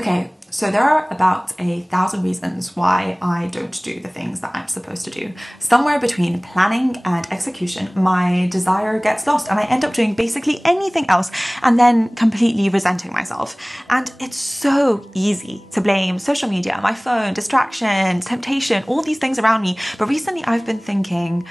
Okay, so there are about a thousand reasons why I don't do the things that I'm supposed to do. Somewhere between planning and execution, my desire gets lost and I end up doing basically anything else and then completely resenting myself. And it's so easy to blame social media, my phone, distractions, temptation, all these things around me. But recently I've been thinking,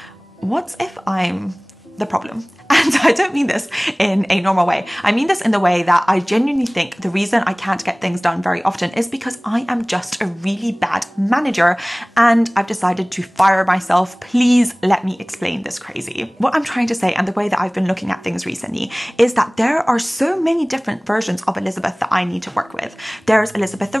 what if I'm the problem? And I don't mean this in a normal way. I mean this in the way that I genuinely think the reason I can't get things done very often is because I am just a really bad manager and I've decided to fire myself. Please let me explain this crazy. What I'm trying to say and the way that I've been looking at things recently is that there are so many different versions of Elizabeth that I need to work with. There's Elizabeth the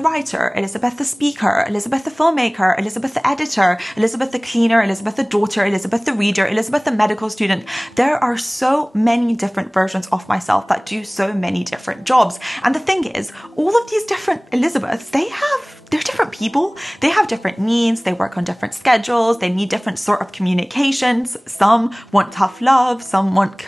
writer, Elizabeth the speaker, Elizabeth the filmmaker, Elizabeth the editor, Elizabeth the cleaner, Elizabeth the daughter, Elizabeth the reader, Elizabeth the medical student. There are so many different versions of myself that do so many different jobs. And the thing is, all of these different Elizabeths, they have they're different people. They have different needs. They work on different schedules. They need different sort of communications. Some want tough love. Some want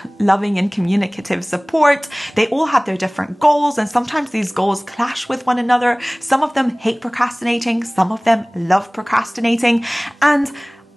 loving and communicative support. They all have their different goals and sometimes these goals clash with one another. Some of them hate procrastinating. Some of them love procrastinating. And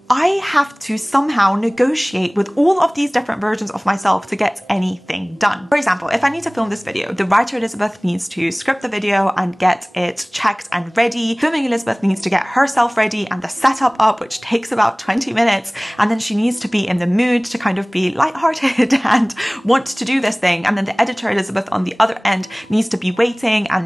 I have to somehow negotiate with all of these different versions of myself to get anything done. For example, if I need to film this video, the writer Elizabeth needs to script the video and get it checked and ready. Filming Elizabeth needs to get herself ready and the setup up, which takes about 20 minutes. And then she needs to be in the mood to kind of be lighthearted and want to do this thing. And then the editor Elizabeth on the other end needs to be waiting and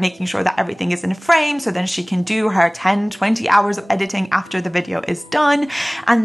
making sure that everything is in frame so then she can do her 10, 20 hours of editing after the video is done.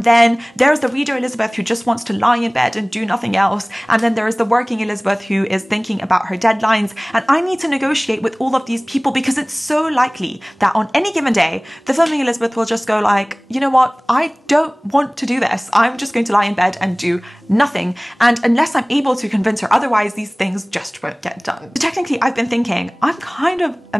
Then there's the reader Elizabeth who just wants to lie in bed and do nothing else. And then there is the working Elizabeth who is thinking about her deadlines. And I need to negotiate with all of these people because it's so likely that on any given day, the filming Elizabeth will just go like, you know what? I don't want to do this. I'm just going to lie in bed and do nothing. And unless I'm able to convince her otherwise, these things just won't get done. So Technically, I've been thinking I'm kind of a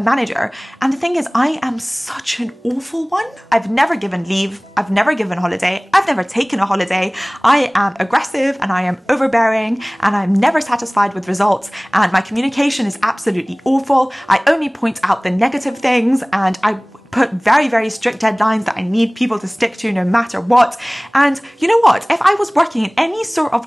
manager. And the thing is, I am such an awful one. I've never given leave. I've never given holiday. I've never taken a holiday. I am aggressive and I am overbearing and I'm never satisfied with results and my communication is absolutely awful. I only point out the negative things and I put very, very strict deadlines that I need people to stick to no matter what. And you know what? If I was working in any sort of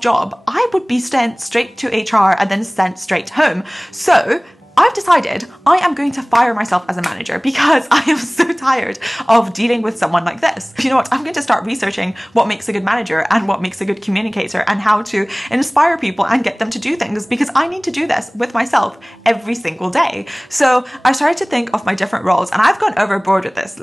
job, I would be sent straight to HR and then sent straight home. So I've decided I am going to fire myself as a manager because I am so tired of dealing with someone like this. You know what? I'm going to start researching what makes a good manager and what makes a good communicator and how to inspire people and get them to do things because I need to do this with myself every single day. So I started to think of my different roles and I've gone overboard with this.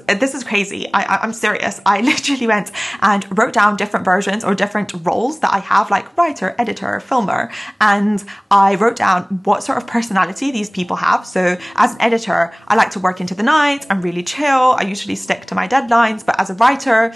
This is crazy. I, am serious. I literally went and wrote down different versions or different roles that I have like writer, editor, filmer, and I wrote down what sort of personality these people people have. So as an editor, I like to work into the night. I'm really chill. I usually stick to my deadlines. But as a writer,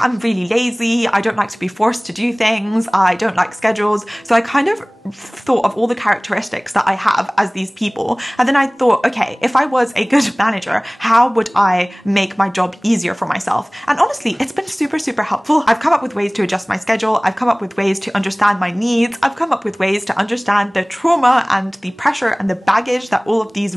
I'm really lazy. I don't like to be forced to do things. I don't like schedules. So I kind of thought of all the characteristics that I have as these people. And then I thought, okay, if I was a good manager, how would I make my job easier for myself? And honestly, it's been super, super helpful. I've come up with ways to adjust my schedule. I've come up with ways to understand my needs. I've come up with ways to understand the trauma and the pressure and the baggage that all of these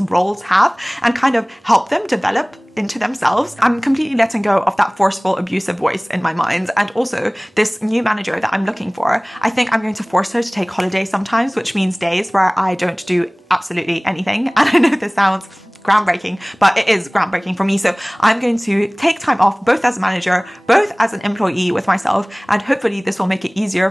roles have and kind of help them develop into themselves. I'm completely letting go of that forceful, abusive voice in my mind. And also, this new manager that I'm looking for, I think I'm going to force her to take holidays sometimes, which means days where I don't do absolutely anything. And I know this sounds groundbreaking, but it is groundbreaking for me. So I'm going to take time off both as a manager, both as an employee with myself, and hopefully this will make it easier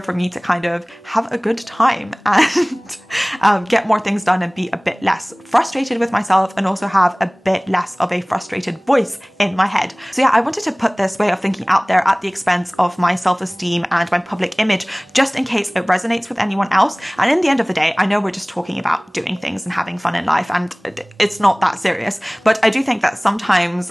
for me to kind of have a good time and um, get more things done and be a bit less frustrated with myself and also have a bit less of a frustrated voice in my head. So yeah, I wanted to put this way of thinking out there at the expense of my self-esteem and my public image, just in case it resonates with anyone else. And in the end of the day, I know we're just talking about doing things and having fun in life and it's not serious. But I do think that sometimes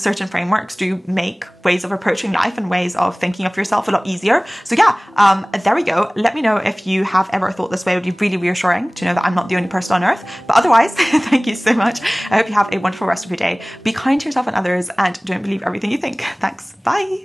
certain frameworks do make ways of approaching life and ways of thinking of yourself a lot easier. So yeah, um, there we go. Let me know if you have ever thought this way. It would be really reassuring to know that I'm not the only person on earth. But otherwise, thank you so much. I hope you have a wonderful rest of your day. Be kind to yourself and others and don't believe everything you think. Thanks. Bye.